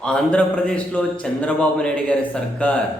ఆంధ్రప్రదేశ్లో చంద్రబాబు నాయుడు గారి సర్కార్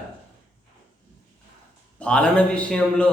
పాలన విషయంలో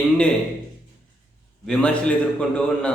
ఎన్ని విమర్శలు ఎదుర్కొంటూ ఉన్నా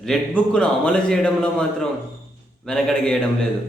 రెడ్ బుక్ను అమలు చేయడంలో మాత్రం వెనకడిగేయడం లేదు.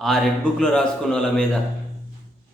ఆ రెడ్ బుక్లో రాసుకున్న వాళ్ళ మీద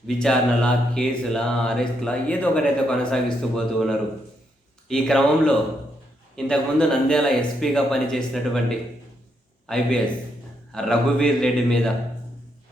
విచారణల కేసుల అరెస్ట్ల ఏదో ఒకటైతే కొనసాగిస్తూ పోతూ ఉన్నారు. ఈ క్రమంలో ఇంతకుముందు నంద్యాల ఎస్పీగా పనిచేసినటువంటి ఐపీఎస్ రఘువీర్ రెడ్డి మీద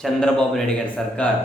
చంద్రబాబు నాయుడు గారి సర్కార్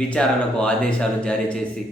విచారణకు ఆదేశాలు జారీ చేసి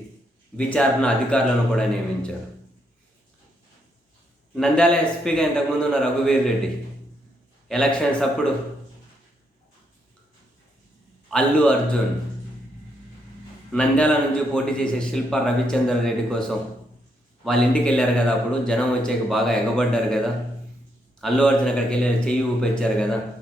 విచారణ అధికారులను కూడా నియమించారు. నంద్యాల ఎస్పీగా ఇంతకుముందు ఉన్న రఘువీర్ రెడ్డి ఎలక్షన్స్ అప్పుడు అల్లు అర్జున్ నంద్యాల నుంచి పోటీ చేసే శిల్ప రవిచంద్ర రెడ్డి కోసం వాళ్ళ ఇంటికి వెళ్ళారు కదా అప్పుడు జనం వచ్చాక బాగా ఎగబడ్డారు కదా. అల్లు అర్జున్ అక్కడికి వెళ్ళి చెయ్యి ఊపించారు కదా.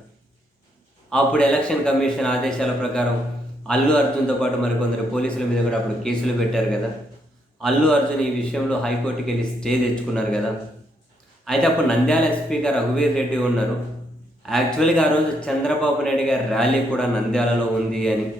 అప్పుడు ఎలక్షన్ కమిషన్ ఆదేశాల ప్రకారం అల్లు అర్జున్తో పాటు మరికొందరు పోలీసుల మీద కూడా అప్పుడు కేసులు పెట్టారు కదా. అల్లు అర్జున్ ఈ విషయంలో హైకోర్టుకి వెళ్ళి స్టే తెచ్చుకున్నారు కదా. అయితే అప్పుడు నంద్యాల ఎస్పీగా రఘువీర్ రెడ్డి ఉన్నారు. యాక్చువల్గా ఆ రోజు చంద్రబాబు నాయుడు గారి ర్యాలీ కూడా నంద్యాలలో ఉంది అని.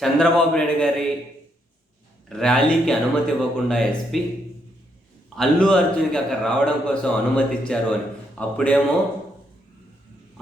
చంద్రబాబు నాయుడు గారి ర్యాలీకి అనుమతి ఇవ్వకుండా ఎస్పీ అల్లు అర్జున్కి అక్కడ రావడం కోసం అనుమతి ఇచ్చారు అని. అప్పుడేమో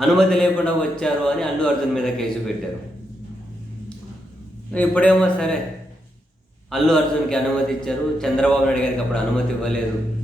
అనుమతి లేకుండా వచ్చారు అని అల్లు అర్జున్ మీద కేసు పెట్టారు. ఇప్పుడేమో సరే అల్లు అర్జున్కి అనుమతి ఇచ్చారు. చంద్రబాబు నాయుడు గారికి అప్పుడు అనుమతి ఇవ్వలేదు.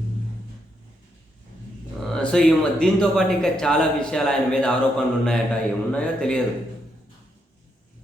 సో ఈ దీంతో పాటు ఇంకా చాలా విషయాలు ఆయన మీద ఆరోపణలు ఉన్నాయట ఏమున్నాయో తెలియదు.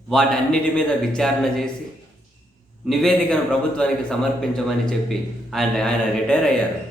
వాటన్నిటి మీద విచారణ చేసి నివేదికను ప్రభుత్వానికి సమర్పించమని చెప్పి ఆయన ఆయన రిటైర్ అయ్యారు.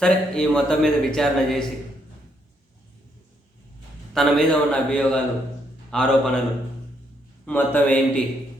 సరే ఈ మొత్తం మీద విచారణ చేసి తన మీద ఉన్న అభియోగాలు ఆరోపణలు మొత్తం ఏంటి?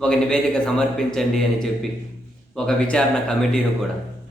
ఒక నివేదిక సమర్పించండి అని చెప్పి ఒక విచారణ కమిటీని కూడా.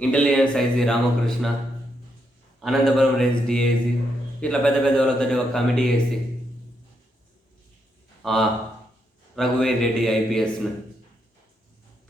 Intelligence IG Ramakrishna Anantapuram range DIG ఇట్లా పెద్ద పెద్ద వాళ్ళతో ఒక కమిటీ వేసి రఘువీర్ రెడ్డి ఐపీఎస్ను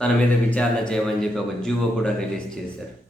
తన మీద విచారణ చేయమని చెప్పి ఒక జీవో కూడా రిలీజ్ చేశారు.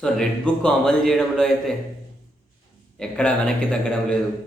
సో రెడ్ బుక్ అమలు చేయడంలో అయితే ఎక్కడా వెనక్కి తగ్గడం లేదు.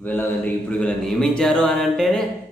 వీళ్ళ ఇప్పుడు వీళ్ళ నియమించారు అని అంటేనే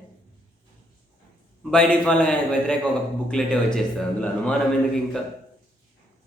బై డిఫాల్ట్ ఆయనకు వ్యతిరేక ఒక బుక్లెటే వచ్చేస్తుంది. అందులో అనుమానం ఎందుకు ఇంకా?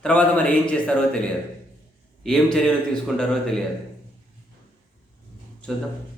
తర్వాత మరి ఏం చేస్తారో తెలియదు. ఏం చర్యలు తీసుకుంటారో తెలియదు. చూద్దాం.